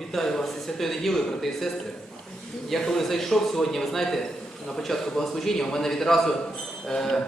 Вітаю вас із святою неділею, брати і сестри. Я коли зайшов сьогодні, ви знаєте, на початку богослужіння у мене відразу е,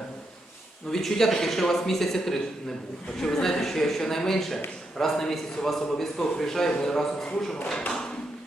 ну, відчуття таке, що у вас місяці три не був. Якщо ви знаєте, що я щонайменше раз на місяць у вас обов'язково приїжджаю, ми разом служимо,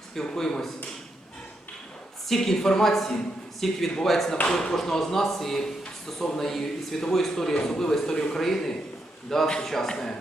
спілкуємось. Стільки інформації, стільки відбувається навколо кожного з нас і стосовно і, і світової історії, особливо історії України, да, сучасної,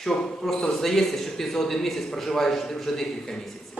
що просто здається, що ти за один місяць проживаєш вже декілька місяців.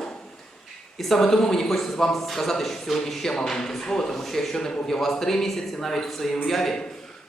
І саме тому мені хочеться вам сказати, що сьогодні ще маленьке слово, тому що якщо не був я у вас три місяці, навіть в своїй уяві,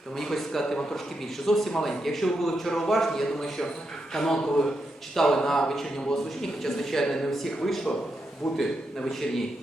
то мені хочеться сказати вам трошки більше. Зовсім маленьке. Якщо ви були вчора уважні, я думаю, що канон, коли читали на вечірньому богослужінні, хоча, звичайно, не у всіх вийшло бути на вечірній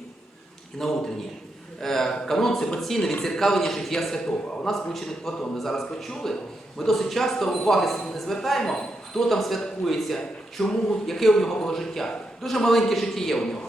і на утренній. Е, Канон це емоційне відзеркалення життя святого. А у нас мученик Платон, ми зараз почули. Ми досить часто уваги не звертаємо, хто там святкується, чому, яке у нього було життя. Дуже маленьке життя у нього.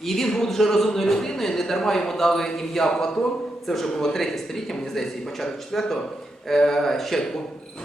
І він був дуже розумною людиною, не дарма йому дали ім'я Платон. Це вже було третє століття, мені здається, і початок четвертого. Е, ще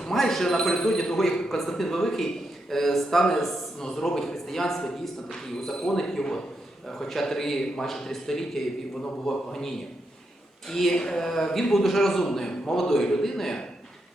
майже напередодні того, як Константин Великий е, стане ну, зробить християнство дійсно такі, узаконить його. Е, Хоча три, майже три століття і воно було гонінням. І е, він був дуже розумною, молодою людиною.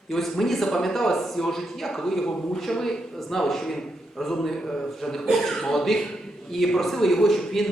І ось мені запам'яталось його життя, коли його мучили, знали, що він розумний е, вже не хлопчик, молодих, і просили його, щоб він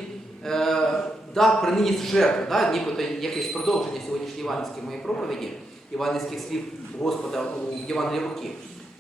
е, дав приніс жертву, да, нібито якесь продовження сьогоднішньої іванівської моєї проповіді, іванівських слів Господа у Євангелії Луки.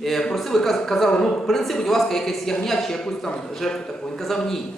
Е, просили, казали, ну принеси, будь ласка, якесь ягня чи якусь там жертву таку. Він казав ні.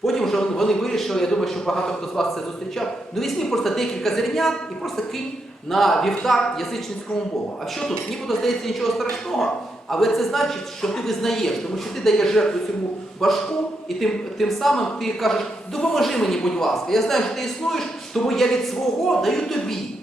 Потім вже вони вирішили, я думаю, що багато хто з вас це зустрічав. Ну візьми просто декілька зернят і просто кинь на вівтар язичницькому Богу. А що тут? Нібито здається нічого страшного, але це значить, що ти визнаєш, тому що ти даєш жертву цьому башку, і тим, тим самим ти кажеш, допоможи мені, будь ласка. Я знаю, що ти існуєш, тому я від свого даю тобі.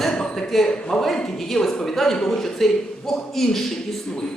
Це таке маленьке дієве сповідання того, що цей Бог інший існує.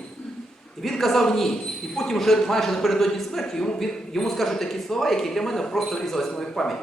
Він казав ні. І потім вже майже напередодні смерті йому, він, йому скажуть такі слова, які для мене просто врізались в мою пам'ять.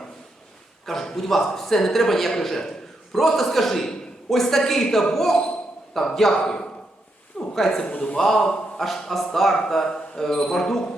Кажуть, будь ласка, все, не треба ніякої жертви. Просто скажи, ось такий-то Бог, там, дякую. Ну, хай це буде Вал, Астарта, е, Мардук,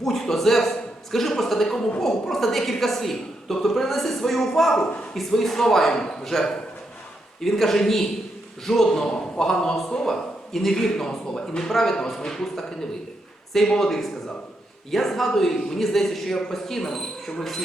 будь-хто Зевс. Скажи просто такому Богу просто декілька слів. Тобто принеси свою увагу і свої слова йому в жертву. І він каже, ні, жодного поганого слова і невірного слова, і неправедного з моїх так і не вийде. Цей молодий сказав. Я згадую, мені здається, що я постійно, що ви всі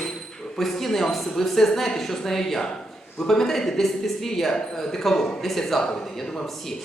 постійно ви все знаєте, що знаю я. Ви пам'ятаєте 10 слів я декалог, 10 заповідей, я думаю, всі.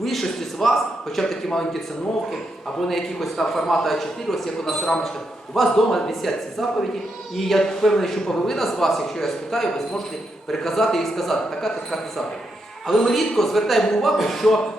У більшості з вас, хоча б такі маленькі циновки, або на якихось там формату А4, ось як у нас рамочка, у вас вдома висять ці заповіді, і я впевнений, що половина з вас, якщо я спитаю, ви зможете переказати і сказати, така така заповідь. Але ми рідко звертаємо увагу, що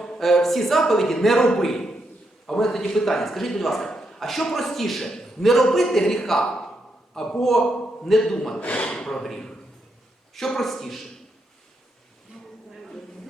всі заповіді не роби. А у мене тоді питання, скажіть, будь ласка, а що простіше, не робити гріха або не думати про гріх? Що простіше?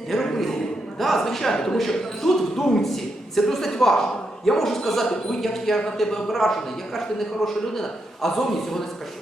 Не робити. Так, звичайно, тому що тут в думці це досить важко. Я можу сказати, ой, як я на тебе ображений, яка ж ти нехороша людина, а зовні цього не скажу.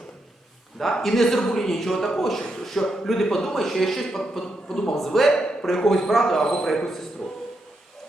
Да? І не зроблю нічого такого, що, що люди подумають, що я щось под- под- подумав зле про якогось брата або про якусь сестру.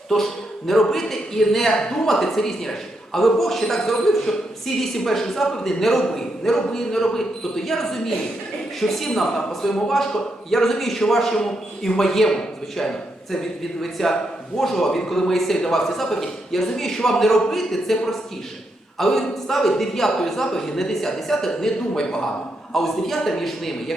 Тож не робити і не думати це різні речі. Але Бог ще так зробив, що всі вісім перших заповідей не роби, не роби, не роби. Тобто я розумію, що всім нам там по-своєму важко. Я розумію, що вашому і в моєму, звичайно, це від, від лиця Божого, він коли Моїсей давав ці заповіді, я розумію, що вам не робити це простіше. Але він ставить дев'ятою заповіді, не десят. Десята не думай погано. А ось дев'ята між ними, я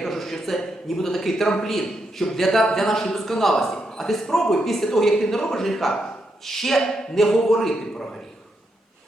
кажу, що це нібито такий трамплін, щоб для, для нашої досконалості. А ти спробуй після того, як ти не робиш гріха, ще не говорити про гріх,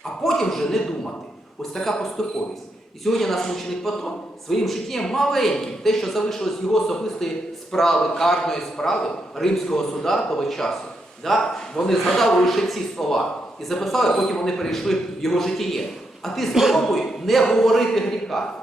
а потім вже не думати. Ось така поступовість. І сьогодні нас мученик Платон своїм життям маленьким, те, що залишилось його особистої справи, карної справи римського суда того часу. Да? Вони згадали лише ці слова і записали, потім вони перейшли в його житіє. А ти спробуй не говорити гріха.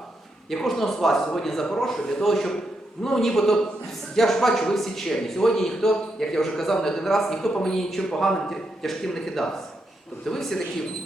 Я кожного з вас сьогодні запрошую для того, щоб, ну нібито, я ж бачу, ви всі чемні. Сьогодні ніхто, як я вже казав не один раз, ніхто по мені нічим поганим тяжким не кидався. Тобто ви всі такі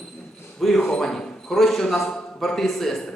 виховані, хороші у нас брати і сестри.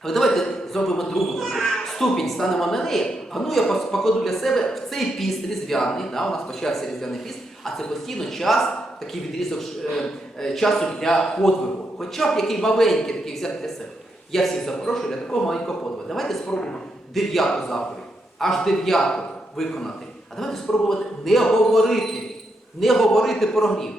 Але давайте зробимо другу таку ступінь, станемо на неї. А ну я покладу для себе в цей піст різдвяний, да, у нас почався різдвяний піст, а це постійно час, такий відрізок е, е, часу для подвигу. Хоча б який маленький такий взяти для себе. Я всіх запрошую для такого маленького подвигу. Давайте спробуємо дев'яту заповідь, аж дев'яту виконати. А давайте спробувати не говорити, не говорити про гріх.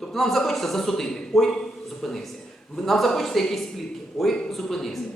Тобто нам захочеться засудити. Ой, зупинився. Нам захочеться якісь плітки. Ой, зупинився.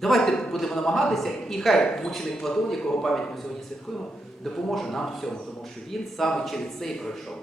Давайте будемо намагатися, і хай мученик Платон, якого пам'ять ми сьогодні святкуємо, допоможе нам в цьому, тому що він саме через це і пройшов.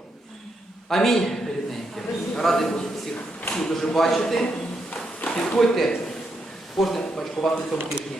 Амінь, рідненькі. Радий всіх, всіх дуже бачити. Підходьте, кожен бачку цього тижні